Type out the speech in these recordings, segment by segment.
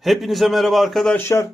Hepinize merhaba arkadaşlar.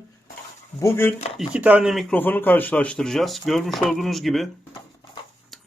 Bugün iki tane mikrofonu karşılaştıracağız. Görmüş olduğunuz gibi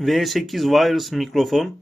V8 Wireless mikrofon.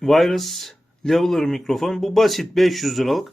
Wireless Leveler mikrofon. Bu basit 500 liralık.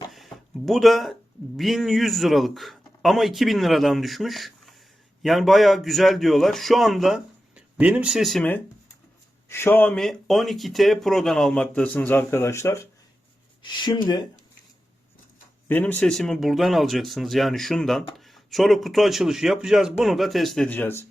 Bu da 1100 liralık. Ama 2000 liradan düşmüş. Yani bayağı güzel diyorlar. Şu anda benim sesimi Xiaomi 12T Pro'dan almaktasınız arkadaşlar. Şimdi benim sesimi buradan alacaksınız yani şundan. Sonra kutu açılışı yapacağız. Bunu da test edeceğiz.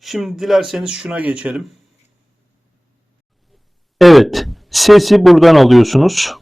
Şimdi dilerseniz şuna geçelim. Evet. Sesi buradan alıyorsunuz.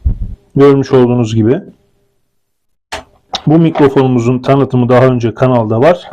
Görmüş olduğunuz gibi. Bu mikrofonumuzun tanıtımı daha önce kanalda var.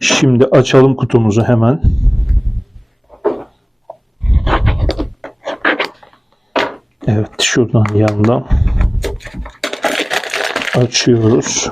Şimdi açalım kutumuzu hemen. Evet şuradan yandan açıyoruz.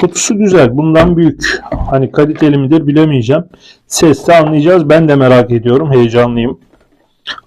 Kutusu güzel. Bundan büyük. Hani kaliteli midir bilemeyeceğim. Seste anlayacağız. Ben de merak ediyorum. Heyecanlıyım.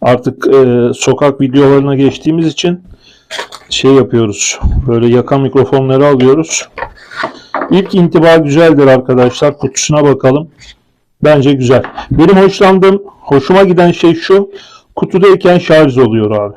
Artık e, sokak videolarına geçtiğimiz için şey yapıyoruz. Böyle yaka mikrofonları alıyoruz. İlk intiba güzeldir arkadaşlar. Kutusuna bakalım. Bence güzel. Benim hoşlandığım, hoşuma giden şey şu. Kutudayken şarj oluyor abi.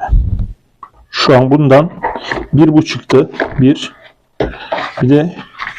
Şu an bundan bir bu çıktı. Bir. Bir de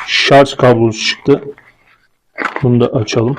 şarj kablosu çıktı. Bunu da açalım.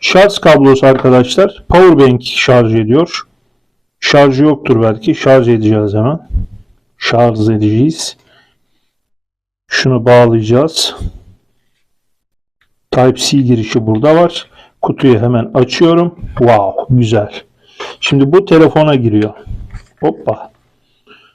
Şarj kablosu arkadaşlar powerbank şarj ediyor. Şarjı yoktur belki. Şarj edeceğiz hemen. Şarj edeceğiz. Şunu bağlayacağız. Type-C girişi burada var. Kutuyu hemen açıyorum. Wow, güzel. Şimdi bu telefona giriyor. Hoppa.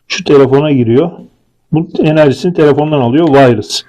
Şu telefona giriyor. Bu enerjisini telefondan alıyor. Virus.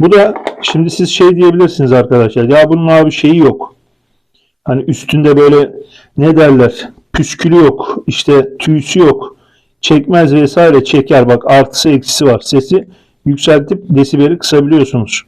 Bu da şimdi siz şey diyebilirsiniz arkadaşlar. Ya bunun abi şeyi yok. Hani üstünde böyle ne derler? Püskülü yok. işte tüysü yok. Çekmez vesaire çeker. Bak artısı eksisi var. Sesi yükseltip desibeli kısabiliyorsunuz.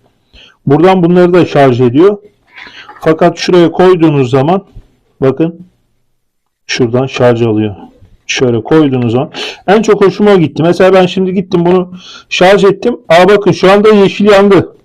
Buradan bunları da şarj ediyor. Fakat şuraya koyduğunuz zaman bakın şuradan şarj alıyor. Şöyle koyduğunuz zaman en çok hoşuma gitti. Mesela ben şimdi gittim bunu şarj ettim. Aa bakın şu anda yeşil yandı.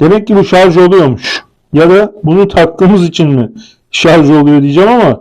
Demek ki bu şarj oluyormuş. Ya da bunu taktığımız için mi şarj oluyor diyeceğim ama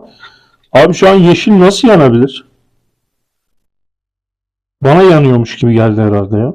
abi şu an yeşil nasıl yanabilir? Bana yanıyormuş gibi geldi herhalde ya.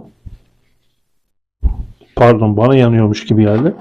Pardon bana yanıyormuş gibi geldi.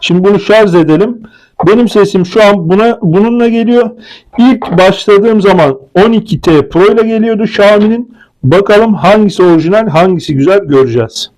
Şimdi bunu şarj edelim. Benim sesim şu an buna bununla geliyor. İlk başladığım zaman 12T Pro ile geliyordu Xiaomi'nin. Bakalım hangisi orijinal, hangisi güzel göreceğiz.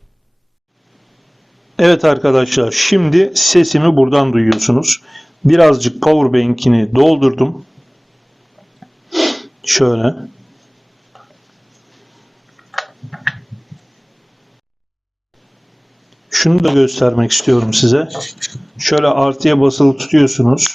Evet arkadaşlar, şimdi sesimi buradan duyuyorsunuz. Birazcık powerbank'ini doldurdum. Şöyle. Şunu da göstermek istiyorum size. Şöyle artıya basılı tutuyorsunuz.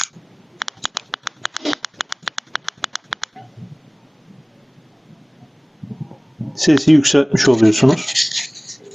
Sesi yükseltmiş oluyorsunuz.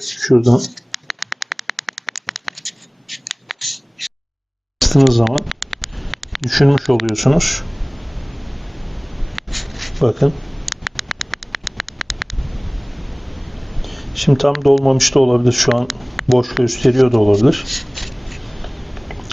Şuradan bastığınız zaman düşünmüş oluyorsunuz. Bakın. Şimdi tam dolmamış da olabilir. Şu an boş gösteriyor da olabilir.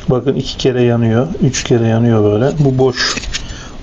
Bakın iki kere yanıyor. Üç kere yanıyor böyle. Bu boş.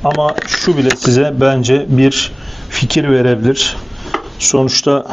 Ama şu bile size bence bir fikir verebilir. Sonuçta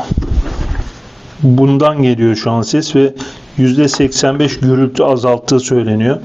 bundan geliyor şu an ses ve %85 gürültü azalttığı söyleniyor.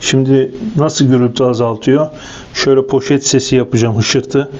Şimdi nasıl gürültü azaltıyor? Şöyle poşet sesi yapacağım hışırtı.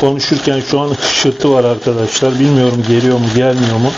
Konuşurken şu an hışırtı var arkadaşlar. Bilmiyorum geliyor mu gelmiyor mu?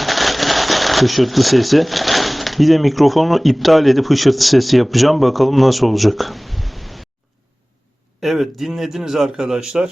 Hışırtı sesi. Bir de mikrofonu iptal edip hışırtı sesi yapacağım. Bakalım nasıl olacak. Evet dinlediniz arkadaşlar.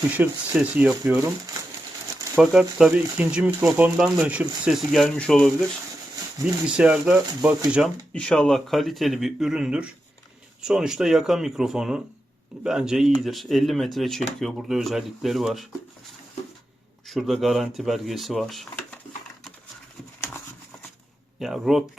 Hışırtı sesi yapıyorum. Fakat tabii ikinci mikrofondan da hışırtı sesi gelmiş olabilir. Bilgisayarda bakacağım. İnşallah kaliteli bir üründür. Sonuçta yaka mikrofonu bence iyidir. 50 metre çekiyor. Burada özellikleri var. Şurada garanti belgesi var. Yani Rode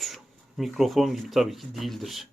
mikrofon gibi tabii ki değildir.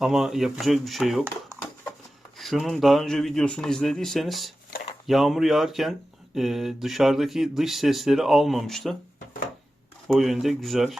Ama yapacak bir şey yok. Şunun daha önce videosunu izlediyseniz Yağmur yağarken e, dışarıdaki dış sesleri almamıştı. O yönde güzel.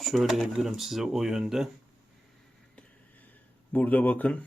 Söyleyebilirim size o yönde. Burada bakın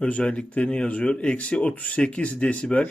özelliklerini yazıyor. Eksi 38 desibel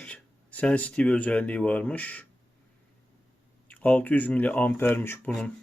sensitive özelliği varmış. 600 miliampermiş bunun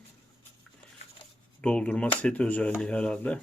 doldurma set özelliği herhalde.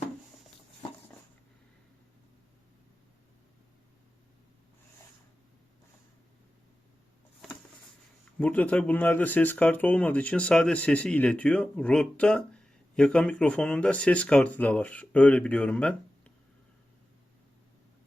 Burada tabi bunlarda ses kartı olmadığı için sade sesi iletiyor. Rode'da yaka mikrofonunda ses kartı da var. Öyle biliyorum ben.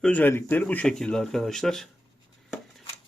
Özellikleri bu şekilde arkadaşlar.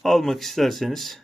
Almak isterseniz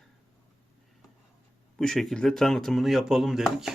bu şekilde tanıtımını yapalım dedik.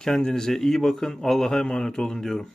Kendinize iyi bakın. Allah'a emanet olun diyorum.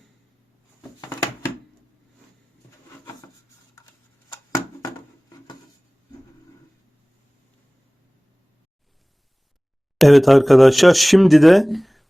Evet arkadaşlar şimdi de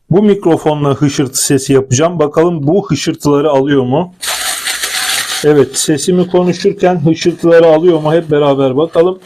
bu mikrofonla hışırtı sesi yapacağım. Bakalım bu hışırtıları alıyor mu? Evet sesimi konuşurken hışırtıları alıyor mu? Hep beraber bakalım.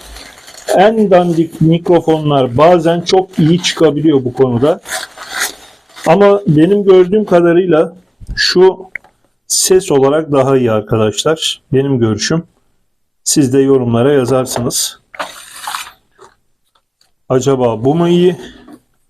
En dandik mikrofonlar bazen çok iyi çıkabiliyor bu konuda. Ama benim gördüğüm kadarıyla şu ses olarak daha iyi arkadaşlar. Benim görüşüm. Siz de yorumlara yazarsınız. Acaba bu mu iyi?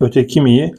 Öteki mi iyi?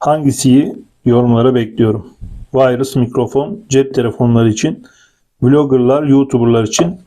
Hangisi iyi? Yorumlara bekliyorum. Wireless mikrofon cep telefonları için, vloggerlar, youtuberlar için,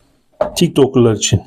tiktokerlar için.